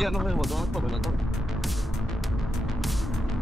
llenos de botones por el otro.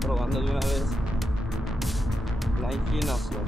Probando de una vez la inclinación.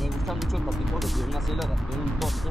Me gusta mucho el patito porque tiene una aceleración, un toque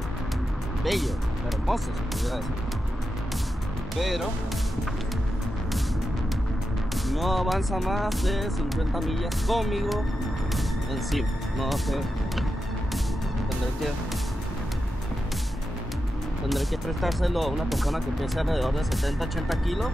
bello, hermoso, se podría decir. Pero no avanza más de 50 millas conmigo encima. No sé. Tendré que tendré que prestárselo a una persona que pese alrededor de 70-80 kilos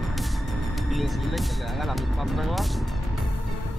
y decirle que le haga la misma prueba.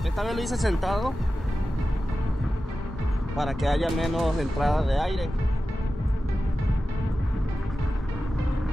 Esta vez lo hice sentado para que haya menos entrada de aire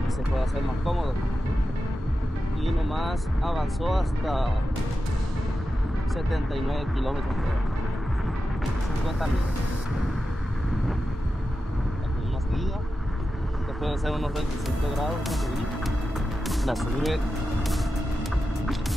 y se pueda hacer más cómodo. Y nomás avanzó hasta 79 kilómetros por hora. 50 millas. Con una subida que puede ser unos 25 grados. La sube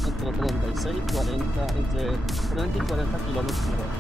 entre 36 y 40, entre 30 y 40 kilómetros por hora.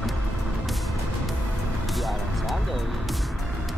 Y avanzando y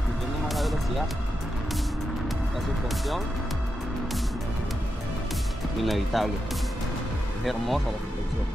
subiendo más la velocidad. La suspensión inevitable. Es hermosa la suspensión.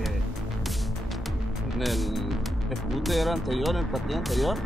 Eh, en el scooter anterior, en el platillo anterior,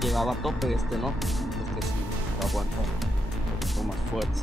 llegaba a tope, este no. Este sí, aguanta un poquito más fuerte.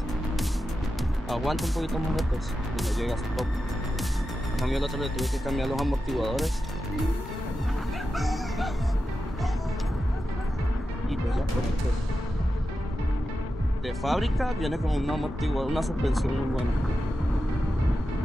Aguanta un poquito más de peso y no llega a su tope. En cambio, el otro le tuve que cambiar los amortiguadores. Y pues ya con esto. De fábrica viene con un amortiguador, una suspensión muy buena.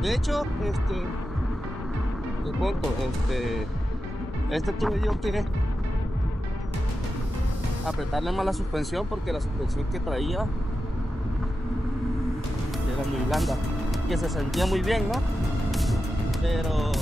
De hecho, este. Te cuento, este. Este tuve yo que apretarle más la suspensión porque la suspensión que traía era muy blanda. Que se sentía muy bien, ¿no? Pero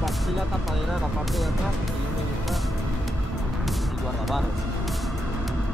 partí la tapadera de la parte de atrás y no me gusta el guardabarros.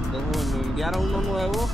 Entonces me enviaron uno nuevo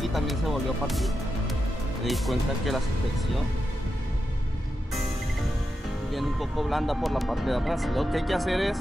y también se volvió a partir. Me di cuenta que la suspensión un poco blanda por la parte de atrás. Lo que hay que hacer es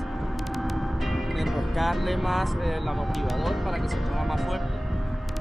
enroscarle más el amortiguador para que se ponga más fuerte.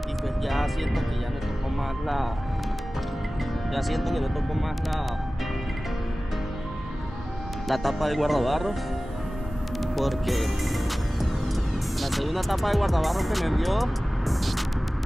Y pues ya siento que ya no tocó más la. Ya siento que le tocó más la. La tapa de guardabarros. Porque la segunda tapa de guardabarros que me envió.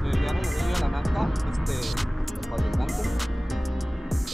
Me enviaron el de la marca. Este. fabricante.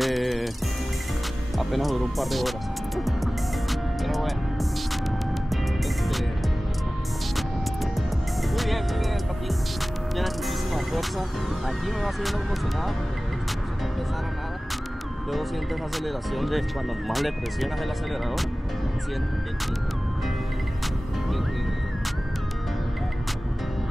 Eh, apenas duró un par de horas. Pero bueno. Este, muy bien, muy bien el patín. Tiene muchísima fuerza. Aquí me va subiendo emocionado porque no se empezara nada. Luego sientes la aceleración de cuando más le presionas el acelerador. Sientes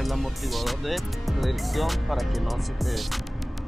el, amortiguador de dirección para que no se te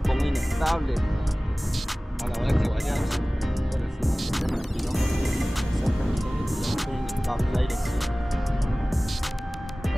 ponga inestable a la hora que vayas por encima de los kilómetros. Se pone inestable la dirección.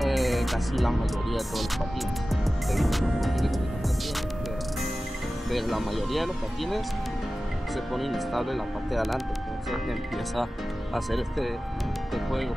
Eh, casi la mayoría de todos los patines. Pero la mayoría de los patines se pone inestable en la parte de adelante. Entonces empieza a hacer este, este juego.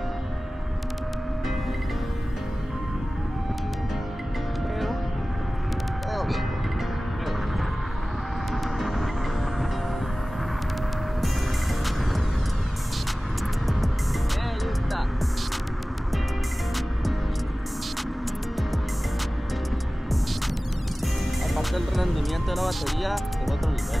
Es otro nivel.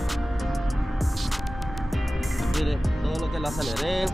Mire, todo lo que la aceleré,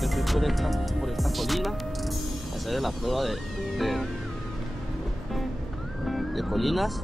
me fui por esta, por esta colina, hacer la prueba de, de, colinas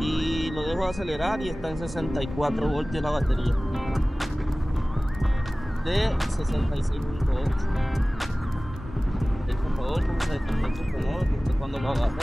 y lo dejo de acelerar y está en 64 voltios la batería. De 66.8 el por favor como se desconecta que cuando lo agarre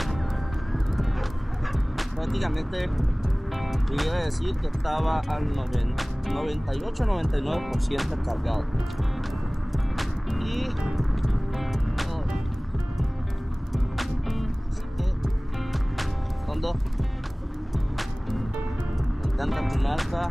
prácticamente pudiera decir que estaba al 98-99% cargado y oh, así que recomiendo. Me encanta marca.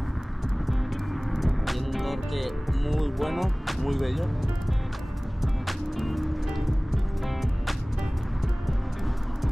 Tiene un torque muy bueno, muy bello.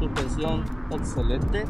Suspensión excelente.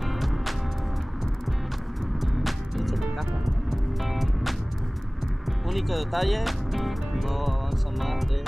Único detalle, no avanza más de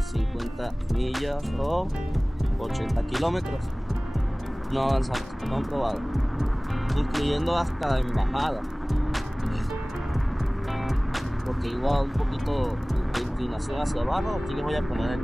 50 millas o 80 kilómetros. No avanza, comprobado. Incluyendo hasta en bajada. Porque igual un poquito de inclinación hacia abajo, aquí les voy a poner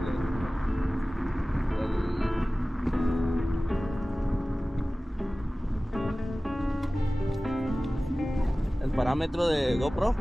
el parámetro de GoPro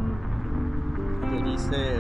que dice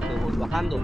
que bajando.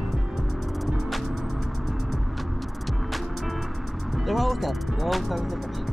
Les va a gustar, les va a gustar este camino.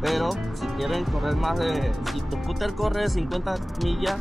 Pero si quieren correr más de. Si tu scooter corre 50 millas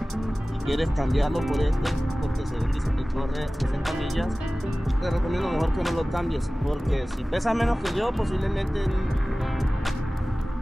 y quieres cambiarlo por este, porque según dice que corre 60 millas, te recomiendo mejor que no lo cambies. Porque si pesa menos que yo, posiblemente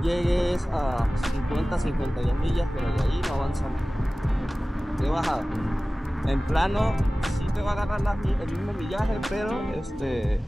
llegues a 50, 52 millas, pero de ahí no avanza bajada. En plano, sí te va a agarrar la- el mismo millaje, pero este.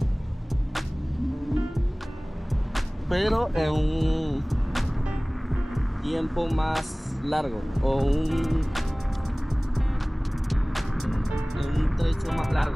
Pero en un tiempo más largo o un, un trecho más largo.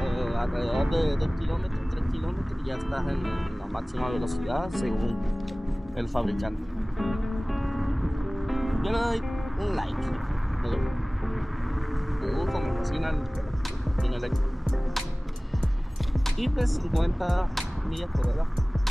Eh, alrededor de 2 kilómetros, 3 kilómetros, ya estás en la máxima velocidad según el fabricante. Yo le doy un like. Me, gusta, me fascina el, el. Y pues 50 millas por hora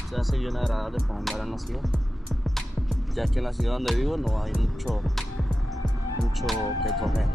se hace bien agradable para andar en la ciudad. Ya que en la ciudad donde vivo no hay mucho, mucho que correr.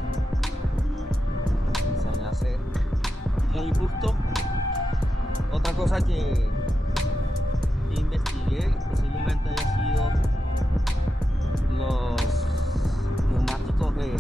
Se me hace muy justo. Otra cosa que investigué posiblemente haya sido los de,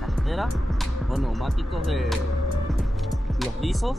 carretera o neumáticos de los lisos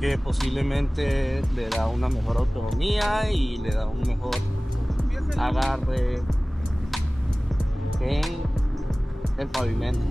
que posiblemente le da una mejor autonomía y le da un mejor agarre en el pavimento.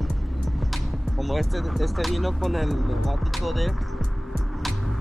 Como este, este vino con el neumático de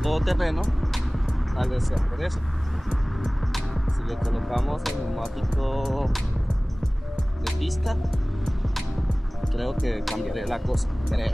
todoterreno, tal vez sea por eso. Si le colocamos el neumático de pista, creo que cambiaría la cosa, creo.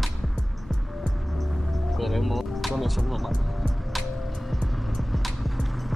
Veremos con esos neumáticos.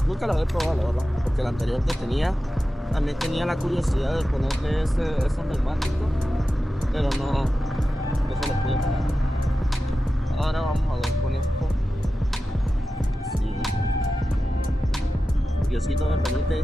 Nunca lo había probado, la verdad, porque el anterior que tenía también tenía la curiosidad de ponerle ese, esos neumáticos, pero no, se lo pude. Ahora vamos a ver con esto. Si Diosito me permite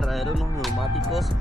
traer unos neumáticos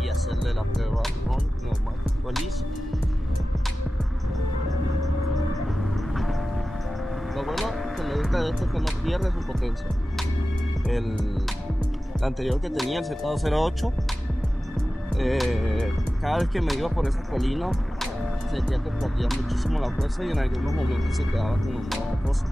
y hacerle la prueba con neumático. Lo bueno que me gusta de esto es que no pierde su potencia. El, anterior que tenía, el Z08, eh, cada vez que me iba por ese colino sentía que perdía muchísimo la fuerza y en algunos momentos se quedaba como una cosa.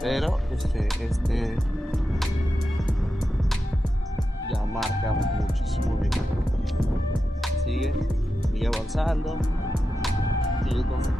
Pero este, este marca muchísimo bien. Sigue, sigue avanzando, sigue con su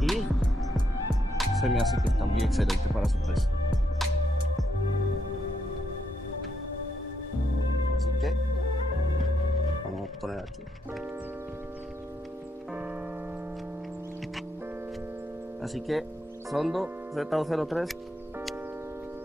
y se me hace que está muy excelente para su precio. Así que vamos a poner aquí. Así que Sondo Z03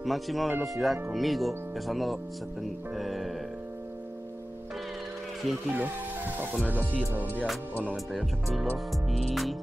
máxima velocidad conmigo pesando 70, eh, 100 kilos, vamos a ponerlo así redondeado, o 98 kilos y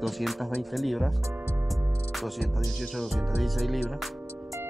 220 libras, 218, 216 libras,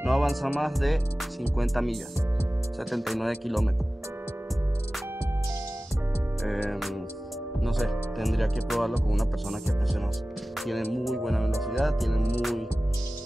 no avanza más de 50 millas, 79 kilómetros. Em, no sé, tendría que probarlo con una persona que pese más. Tiene muy buena velocidad, tiene muy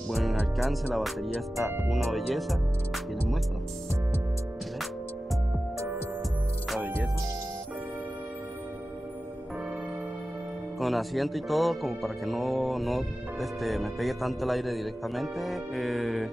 buen alcance, la batería está una belleza. Tiene muestra. ¿Ves? Esta belleza. con asiento y todo, como para que no, no este, me pegue tanto el aire directamente. Eh,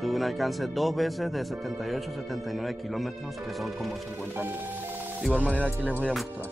tuve un alcance dos veces de 78 a 79 kilómetros, que son como 50 millas. De igual manera aquí les voy a mostrar.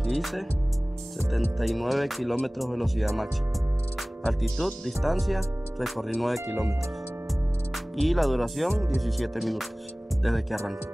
Aquí dice 79 kilómetros velocidad máxima. Altitud, distancia, recorrí 9 kilómetros. Y la duración 17 minutos desde que arranqué.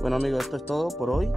Bueno amigos, esto es todo por hoy.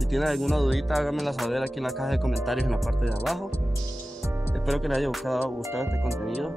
Si tienen alguna dudita, háganmela saber aquí en la caja de comentarios en la parte de abajo. Espero que les haya gustado, gustado este contenido.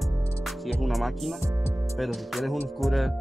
Si es una máquina, pero si quieres un scooter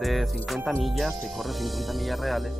de 50 millas, que corre 50 millas reales,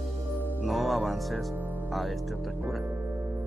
no avances a este otro scooter.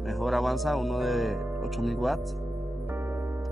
Mejor avanza uno de 8000 watts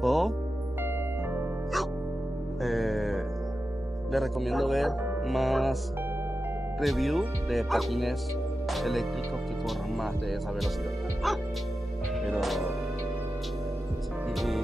o eh, le recomiendo ver más review de patines eléctricos que corran más de esa velocidad. Pero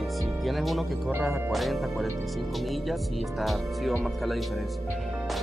si, tienes uno que corra a 40, 45 millas, sí, está, sí va a marcar la diferencia.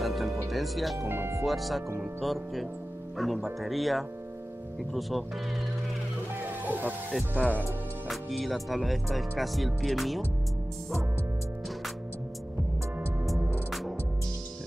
Tanto en potencia, como en fuerza, como en torque, como en batería. Incluso esta, aquí la tabla esta es casi el pie mío.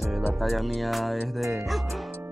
Eh, la talla mía es de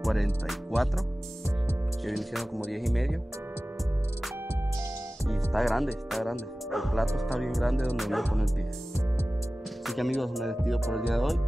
44, que viene siendo como 10 y medio. Y está grande, está grande. El plato está bien grande donde voy a poner el pie. Así que amigos, me despido por el día de hoy.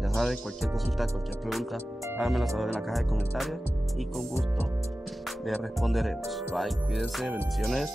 Ya saben, cualquier consulta, cualquier pregunta, háganmela saber en la caja de comentarios y con gusto responderemos. Bye, cuídense, bendiciones.